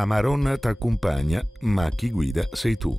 Amaron t'accompagna, ma chi guida sei tu.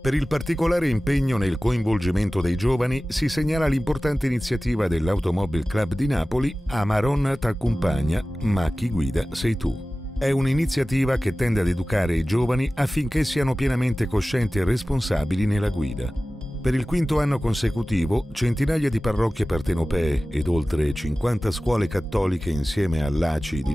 Per il particolare impegno nel coinvolgimento dei giovani si segnala l'importante iniziativa dell'Automobile Club di Napoli Amaron t'accompagna, ma chi guida sei tu. È un'iniziativa che tende ad educare i giovani affinché siano pienamente coscienti e responsabili nella guida. Per il quinto anno consecutivo, centinaia di parrocchie partenopee ed oltre 50 scuole cattoliche insieme all'ACI di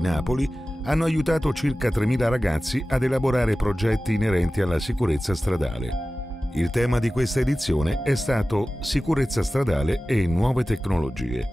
Napoli hanno aiutato circa 3.000 ragazzi ad elaborare progetti inerenti alla sicurezza stradale. Il tema di questa edizione è stato Sicurezza stradale e nuove tecnologie.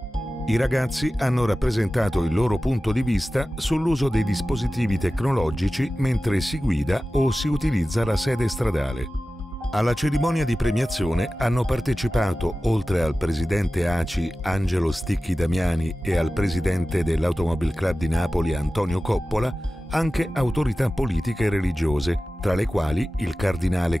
I ragazzi hanno rappresentato il loro punto di vista sull'uso dei dispositivi tecnologici mentre si guida o si utilizza la sede stradale. Alla cerimonia di premiazione hanno partecipato, oltre al presidente ACI Angelo Sticchi Damiani e al presidente dell'Automobile Club di Napoli Antonio Coppola, anche autorità politiche e religiose, tra le quali il cardinale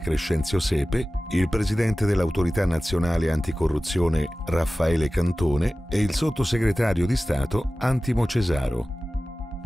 Crescenzio Sepe, il presidente dell'Autorità Nazionale Anticorruzione Raffaele Cantone e il sottosegretario di Stato Antimo Cesaro.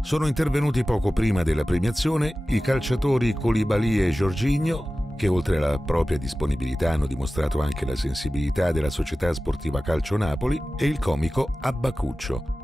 Sono intervenuti poco prima della premiazione i calciatori Colibali e Giorginio, che oltre alla propria disponibilità hanno dimostrato anche la sensibilità della società sportiva Calcio Napoli e il comico Abbacuccio.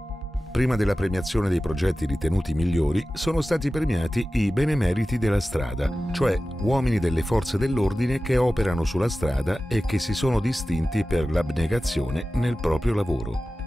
Prima della premiazione dei progetti ritenuti migliori sono stati premiati i benemeriti della strada, cioè uomini delle forze dell'ordine che operano sulla strada e che si sono distinti per l'abnegazione nel proprio lavoro.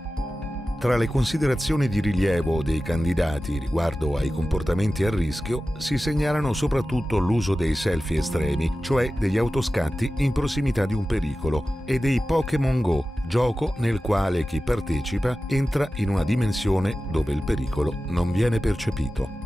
Tra le considerazioni di rilievo dei candidati riguardo ai comportamenti a rischio si segnalano soprattutto l'uso dei selfie estremi, cioè degli autoscatti in prossimità di un pericolo, e dei Pokémon Go, gioco nel quale chi partecipa entra in una dimensione dove il pericolo non viene percepito.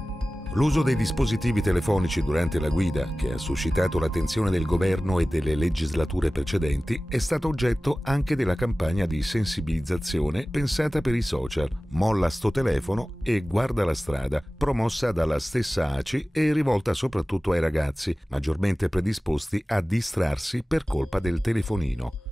L'uso dei dispositivi telefonici durante la guida, che ha suscitato l'attenzione del governo e delle legislature precedenti, è stato oggetto anche della campagna di sensibilizzazione pensata per i social Molla sto telefono e Guarda la strada, promossa dalla stessa ACI e rivolta soprattutto ai ragazzi, maggiormente predisposti a distrarsi per colpa del telefonino.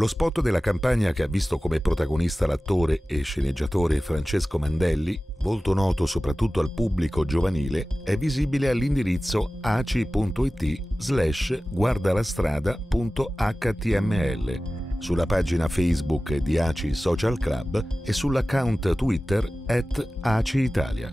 Lo spot della campagna che ha visto come protagonista l'attore e sceneggiatore Francesco Mandelli, molto noto soprattutto al pubblico giovanile, è visibile all'indirizzo aci.it slash guardalastrada.html, sulla pagina Facebook di ACI Social Club e sull'account Twitter at ACI Italia.